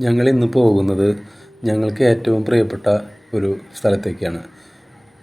ഞങ്ങൾ ഇന്ന് പോകുന്നത് ഞങ്ങൾക്ക് ഏറ്റവും പ്രിയപ്പെട്ട ഒരു സ്ഥലത്തേക്കാണ്.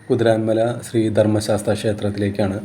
കുതിരാൻമല ശ്രീ ധർമ്മശാസ്ത്ര ക്ഷേത്രത്തിലേക്കാണ്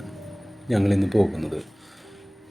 ഞങ്ങൾ ഇന്ന് പോകുന്നത്.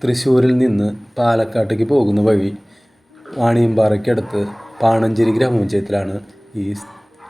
തൃശ്ശൂരിൽ നിന്ന് പാലക്കാട്ടേക്ക് പോകുന്ന വഴി വാണിയമ്പാറയ്ക്കടുത്ത് പാണഞ്ചേരി ഗ്രാമപഞ്ചായത്തിലാണ് ഈ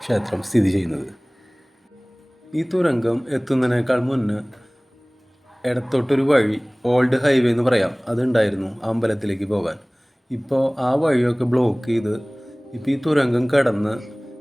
ക്ഷേത്രം സ്ഥിതി ചെയ്യുന്നത്. ഈ തുരങ്കം എത്തുന്നതിനേക്കാൾ മുന്നേ ഇടത്തോട്ടൊരു വഴി ഓൾഡ് ഹൈവേ എന്ന് പറയാം. അതുണ്ടായിരുന്നു അമ്പലത്തിലേക്ക് പോകാൻ. ഇപ്പോൾ ആ വഴിയൊക്കെ ബ്ലോക്ക് ചെയ്ത് ഇപ്പോൾ ഈ തുരങ്കം കടന്ന്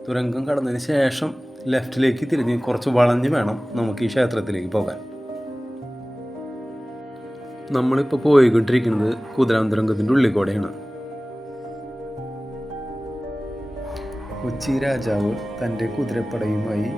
തുരങ്കം കടന്നതിന് ശേഷം ലെഫ്റ്റിലേക്ക് തിരിഞ്ഞ് കുറച്ച് വളഞ്ഞ് വേണം നമുക്ക് ഈ ക്ഷേത്രത്തിലേക്ക് പോകാൻ. നമ്മളിപ്പോൾ പോയിക്കൊണ്ടിരിക്കുന്നത് കുതിരാന്തുരങ്കത്തിന്റെ ഉള്ളിൽ കൂടെയാണ് കൊച്ചി രാജാവ് തന്റെ കുതിരപ്പടയുമായി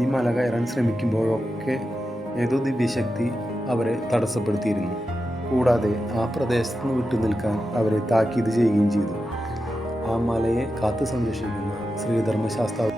ഈ മല കയറാൻ ശ്രമിക്കുമ്പോഴൊക്കെ ഏതോ ദിവ്യശക്തി അവരെ തടസ്സപ്പെടുത്തിയിരുന്നു. കൂടാതെ ആ പ്രദേശത്ത് നിന്ന് വിട്ടു നിൽക്കാൻ അവരെ താക്കീത് ചെയ്യുകയും ചെയ്തു. ആ മലയെ കാത്തു സംരക്ഷിക്കുന്ന ശ്രീധർമ്മശാസ്താവ്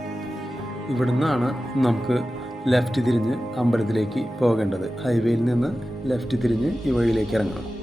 ഇവിടുന്നാണ് നമുക്ക് ലെഫ്റ്റ് തിരിഞ്ഞ് അമ്പലത്തിലേക്ക് പോകേണ്ടത്. ഹൈവേയിൽ നിന്ന് ലെഫ്റ്റ് തിരിഞ്ഞ് ഈ വഴിയിലേക്ക് ഇറങ്ങണം.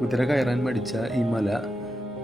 കുതിര കയറാൻ മടിച്ച ഈ മല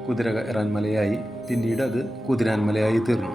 കുതിര കയറാൻ മലയായി. പിന്നീട് അത് കുതിരാൻ മലയായി തീർന്നു.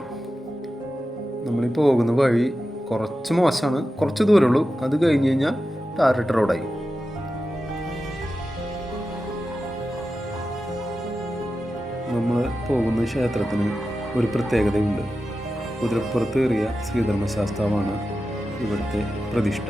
നമ്മളിപ്പോൾ പോകുന്ന വഴി കുറച്ച് മോശമാണ്. കുറച്ച് ദൂരമുള്ളൂ അത് കഴിഞ്ഞ് കഴിഞ്ഞാൽ ടാറിട്ട റോഡായി പോകുന്ന ക്ഷേത്രത്തിന് ഒരു പ്രത്യേകതയുണ്ട്. കുതിരപ്പുറത്ത് കയറിയ ശ്രീധർമ്മശാസ്താവാണ് ഇവിടുത്തെ പ്രതിഷ്ഠ.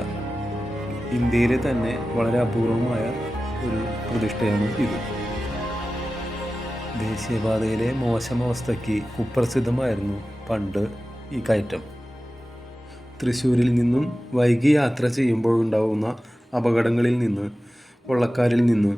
ഇന്ത്യയിലെ തന്നെ വളരെ അപൂർവമായ ഒരു പ്രതിഷ്ഠയാണ് ഇത്. ദേശീയപാതയിലെ മോശം അവസ്ഥയ്ക്ക് കുപ്രസിദ്ധമായിരുന്നു പണ്ട് ഈ കയറ്റം. തൃശ്ശൂരിൽ നിന്നും വൈകി യാത്ര ചെയ്യുമ്പോഴുണ്ടാവുന്ന അപകടങ്ങളിൽ നിന്ന് കൊള്ളക്കാരിൽ നിന്ന്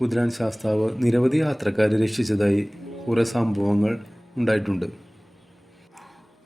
കുതിരാൻ ശാസ്താവ് നിരവധി യാത്രക്കാരെ രക്ഷിച്ചതായി കുറേ സംഭവങ്ങൾ ഉണ്ടായിട്ടുണ്ട്.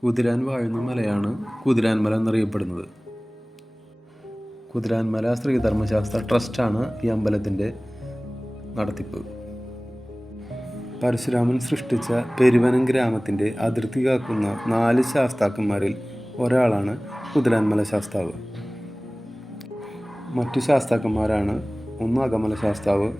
കുതിരാൻ വാഴുന്ന മലയാണ് കുതിരാൻമല എന്നറിയപ്പെടുന്നത്. കുതിരാൻമല ശ്രീധർമ്മശാസ്ത്ര ട്രസ്റ്റാണ് ഈ അമ്പലത്തിന്റെ നടത്തിപ്പ്. പരശുരാമൻ സൃഷ്ടിച്ച പെരുവനം ഗ്രാമത്തിന്റെ അതിർത്തി കാക്കുന്ന നാല് ശാസ്താക്കന്മാരിൽ ഒരാളാണ് കുതിരാൻമല ശാസ്താവ്. മറ്റു ശാസ്താക്കന്മാരാണ് ഒന്ന് അകമല ശാസ്താവ്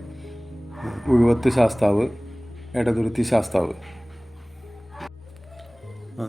ഉഴുവത്ത് ശാസ്താവ് എടതുരുത്തി ശാസ്താവ്.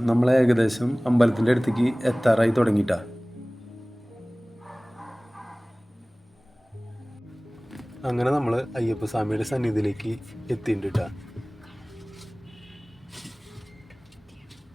നമ്മളെ ഏകദേശം അമ്പലത്തിന്റെ അടുത്തേക്ക് എത്താറായി തുടങ്ങിയിട്ടാ അങ്ങനെ നമ്മൾ അയ്യപ്പ സ്വാമിയുടെ സന്നിധിയിലേക്ക് എത്തിയിട്ടാ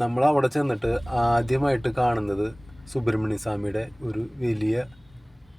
നമ്മൾ അവിടെ ചെന്നിട്ട് ആദ്യമായിട്ട് കാണുന്നത് സുബ്രഹ്മണ്യ സ്വാമിയുടെ ഒരു വലിയ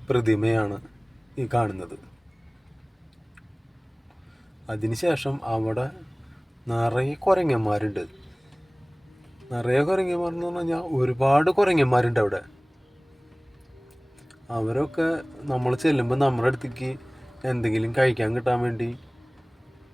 പ്രതിമയാണ് ഈ കാണുന്നത്. അതിനുശേഷം അവിടെ നിറയെ കുരങ്ങന്മാരുണ്ട്. നിറയെ കുരങ്ങന്മാരെന്ന് പറഞ്ഞു കഴിഞ്ഞാൽ ഒരുപാട് കുരങ്ങന്മാരുണ്ട് അവിടെ. അവരൊക്കെ നമ്മൾ ചെല്ലുമ്പോൾ നമ്മുടെ അടുത്തേക്ക് എന്തെങ്കിലും കഴിക്കാൻ കിട്ടാൻ വേണ്ടി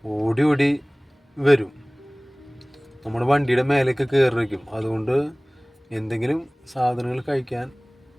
ഓടി ഓടി വരും. നമ്മുടെ വണ്ടിയുടെ മേലേക്ക് കയറി വയ്ക്കും അതുകൊണ്ട് എന്തെങ്കിലും സാധനങ്ങൾ കഴിക്കാൻ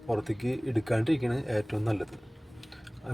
പുറത്തേക്ക് എടുക്കാണ്ടിരിക്കണ ഏറ്റവും നല്ലത്.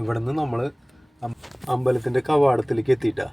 ഇവിടെ നിന്ന് നമ്മൾ അമ്പലത്തിന്റെ കവാടത്തിലേക്ക് എത്തിയിട്ടാ.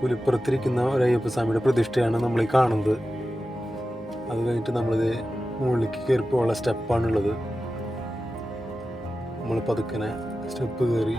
പുലിപ്പുറത്തിരിക്കുന്ന ഒരു അയ്യപ്പസ്വാമിയുടെ പ്രതിഷ്ഠയാണ് നമ്മൾ ഈ കാണുന്നത്. അത് കഴിഞ്ഞിട്ട് നമ്മളിത് മുകളിലേക്ക് കയറിപ്പോയുള്ള സ്റ്റെപ്പാണുള്ളത്. നമ്മൾ പതുക്കനെ സ്റ്റെപ്പ് കയറി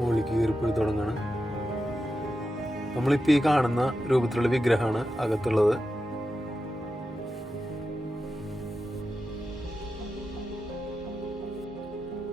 മുകളിലേക്ക് കയറിപ്പോയി തുടങ്ങണം. നമ്മളിപ്പോൾ ഈ കാണുന്ന രൂപത്തിലുള്ള വിഗ്രഹമാണ് അകത്തുള്ളത്.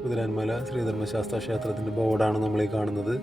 കുതിരാൻമല ശ്രീധർമ്മശാസ്ത്ര ക്ഷേത്രത്തിന്റെ ബോർഡാണ് നമ്മൾ ഈ കാണുന്നത്.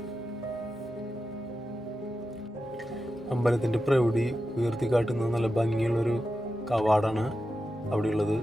അമ്പലത്തിന്റെ പ്രൗഢി ഉയർത്തിക്കാട്ടുന്ന നല്ല ഭംഗിയുള്ളൊരു കവാടാണ് അവിടെയുള്ളത്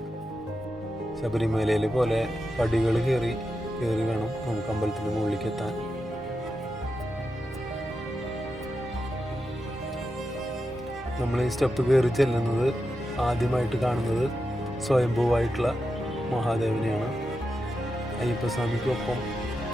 ശബരിമലയിലെ പോലെ പടികൾ കയറി കയറി വേണം നമുക്ക് അമ്പലത്തിന്റെ മുകളിലേക്ക് എത്താൻ നമ്മൾ ഈ സ്റ്റെപ്പ് കയറി ചെല്ലുന്നത് ആദ്യമായിട്ട് കാണുന്നത് സ്വയംഭൂവായിട്ടുള്ള മഹാദേവനെയാണ്. അയ്യപ്പസ്വാമിക്കൊപ്പം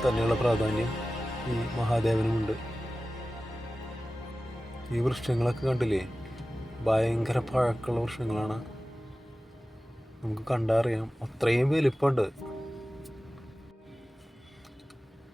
തന്നെയുള്ള പ്രാധാന്യം ഈ മഹാദേവനുമുണ്ട്. ഈ വൃക്ഷങ്ങളൊക്കെ കണ്ടില്ലേ? ഭയങ്കര പഴക്കമുള്ള വൃക്ഷങ്ങളാണ്. നമുക്ക് കണ്ടറിയാം. അത്രയും വലിപ്പമുണ്ട്.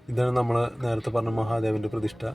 ഇതാണ് നമ്മൾ നേരത്തെ പറഞ്ഞ മഹാദേവന്റെ പ്രതിഷ്ഠ.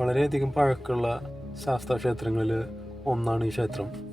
വളരെയധികം പഴക്കമുള്ള ശാസ്താക്ഷേത്രങ്ങളിൽ ഒന്നാണ് ഈ ക്ഷേത്രം.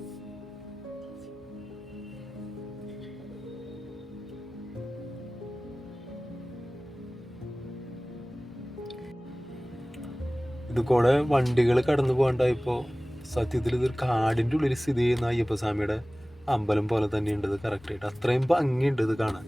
ഇത് കൂടെ വണ്ടികൾ കടന്നു പോകണ്ടായപ്പോൾ സത്യത്തിൽ ഇതൊരു കാടിന്റെ ഉള്ളിൽ സ്ഥിതി ചെയ്യുന്ന അയ്യപ്പസ്വാമിയുടെ അമ്പലം പോലെ തന്നെയുണ്ട് ഇത് കറക്റ്റായിട്ട് അത്രയും ഭംഗിയുണ്ട് ഇത് കാണാൻ.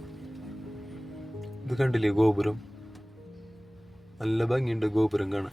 ഇത് കണ്ടില്ലേ ഗോപുരം? നല്ല ഭംഗിയുണ്ട് ഗോപുരം കാണാൻ.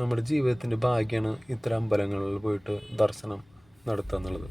നമ്മുടെ ജീവിതത്തിന്റെ ഭാഗ്യമാണ് ഇത്തരം അമ്പലങ്ങളിൽ പോയിട്ട് ദർശനം നടത്തുക എന്നുള്ളത്.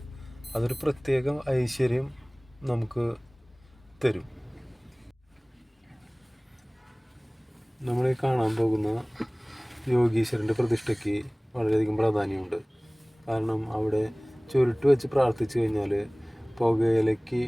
അതൊരു പ്രത്യേക ഐശ്വര്യം നമുക്ക് തരും. നമ്മൾ കാണാൻ പോകുന്ന യോഗീശ്വരന്റെ പ്രതിഷ്ഠയ്ക്ക് വളരെയധികം പ്രാധാന്യമുണ്ട്. കാരണം അവിടെ ചുരുട്ട് വെച്ച് പ്രാർത്ഥിച്ചു കഴിഞ്ഞാൽ പുകയിലേക്ക്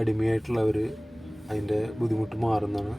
അടിമയായിട്ടുള്ളവർ അതിന്റെ ബുദ്ധിമുട്ട് മാറുന്നതാണ്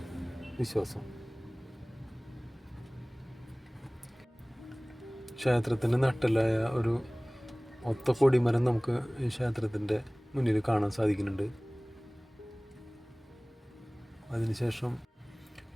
വിശ്വാസം. ക്ഷേത്രത്തിന്റെ നട്ടലായ ഒരു ഒത്ത കൊടിമരം നമുക്ക് ഈ ക്ഷേത്രത്തിന്റെ മുന്നിൽ കാണാൻ സാധിക്കുന്നുണ്ട്. അതിനുശേഷം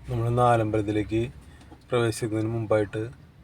നമ്മൾ നാലമ്പലത്തിലേക്ക് പ്രവേശിക്കുന്നതിന് മുമ്പായിട്ട്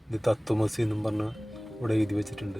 ഇത് തത്വമസി എന്നും പറഞ്ഞ് ഇവിടെ എഴുതി വെച്ചിട്ടുണ്ട്.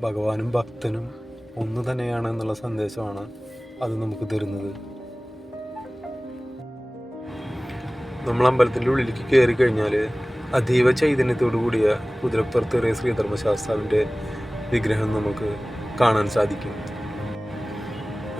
ഭഗവാനും ഭക്തനും ഒന്ന് തന്നെയാണ് എന്നുള്ള സന്ദേശമാണ് അത് നമുക്ക് തരുന്നത്. നമ്മൾ അമ്പലത്തിന്റെ ഉള്ളിലേക്ക് കയറി കഴിഞ്ഞാൽ അതീവ ചൈതന്യത്തോടു കൂടിയ കുതിരപ്പുറത്തേറിയ ശ്രീധർമ്മശാസ്താവിന്റെ വിഗ്രഹം നമുക്ക് കാണാൻ സാധിക്കും.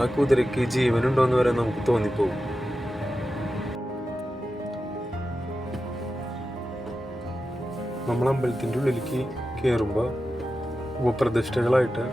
ആ കുതിരയ്ക്ക് ജീവനുണ്ടോ എന്ന് വരെ നമുക്ക് തോന്നിപ്പോകും. നമ്മൾ അമ്പലത്തിന്റെ ഉള്ളിലേക്ക് കയറുമ്പോൾ ഉപപ്രതിഷ്ഠകളായിട്ട്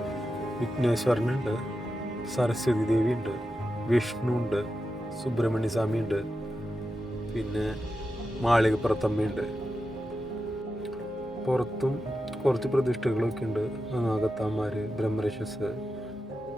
വിഘ്നേശ്വരനുണ്ട് സരസ്വതി ദേവി ഉണ്ട് വിഷ്ണു ഉണ്ട് സുബ്രഹ്മണ്യ സ്വാമിയുണ്ട് പിന്നെ മാളികപ്പുറത്തമ്മയുണ്ട്. പുറത്തും കുറച്ച് പ്രതിഷ്ഠകളൊക്കെ ഉണ്ട് നാഗത്താന്മാർ ബ്രഹ്മരക്ഷസ്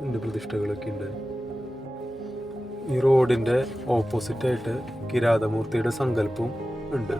എന്റെ പ്രതിഷ്ഠകളൊക്കെ ഉണ്ട് ഈ റോഡിന്റെ ഓപ്പോസിറ്റായിട്ട് കിരാതമൂർത്തിയുടെ സങ്കല്പവും ഉണ്ട്.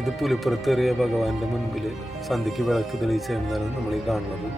ഇത് പുലിപ്പുറത്തേറിയ ഭഗവാന്റെ മുൻപിൽ സന്ധ്യയ്ക്ക് വിളക്ക് തെളിയിച്ചാണ് നമ്മൾ ഈ കാണുന്നത്.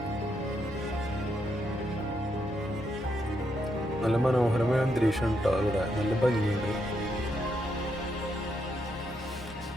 നല്ല മനോഹരമായ അന്തരീക്ഷം കേട്ടോ ഇവിടെ. നല്ല ഭംഗിയുണ്ട്.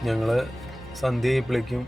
ഞങ്ങൾ സന്ധ്യ ആയപ്പോഴേക്കും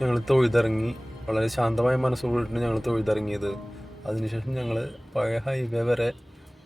ഞങ്ങൾ തൊഴുതിറങ്ങി വളരെ ശാന്തമായ മനസ്സോടിട്ടാണ് ഞങ്ങൾ തൊഴുതിറങ്ങിയത്. അതിനുശേഷം ഞങ്ങൾ പഴയ ഹൈവേ വരെ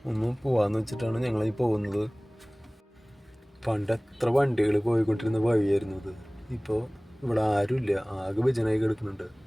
ഒന്ന് പോവാന്ന് വെച്ചിട്ടാണ് ഞങ്ങൾ ഈ പോകുന്നത്. പണ്ട് എത്ര വണ്ടികൾ പോയിക്കൊണ്ടിരുന്ന വഴിയായിരുന്നു ഇപ്പോൾ ഇവിടെ ആരുമില്ല. ആകെ വിജനായി കിടക്കുന്നുണ്ട്.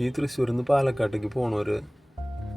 ഈ തൃശ്ശൂരിൽ നിന്ന് പാലക്കാട്ടേക്ക് പോണവർ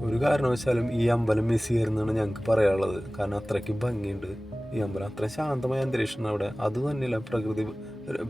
ഒരു കാരണവശാലും ഈ അമ്പലം മിസ് ചെയ്യരുതെന്നാണ് ഞങ്ങൾക്ക് പറയാനുള്ളത്. കാരണം അത്രയ്ക്ക് ഭംഗിയുണ്ട്. ഈ അമ്പലം അത്ര ശാന്തമായ അന്തരീക്ഷമാണ് അവിടെ. അത് തന്നെയല്ല പ്രകൃതി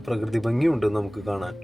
പ്രകൃതി ഭംഗിയുണ്ട് നമുക്ക് കാണാൻ.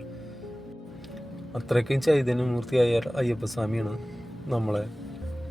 അത്രയ്ക്കും ചൈതന്യമൂർത്തിയായ അയ്യപ്പസ്വാമിയാണ് നമ്മളെ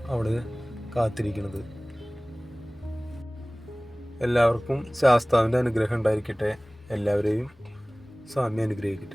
അവിടെ കാത്തിരിക്കുന്നത്. എല്ലാവർക്കും ശാസ്താവിന്റെ അനുഗ്രഹം ഉണ്ടായിരിക്കട്ടെ. എല്ലാവരെയും സ്വാമി അനുഗ്രഹിക്കട്ടെ.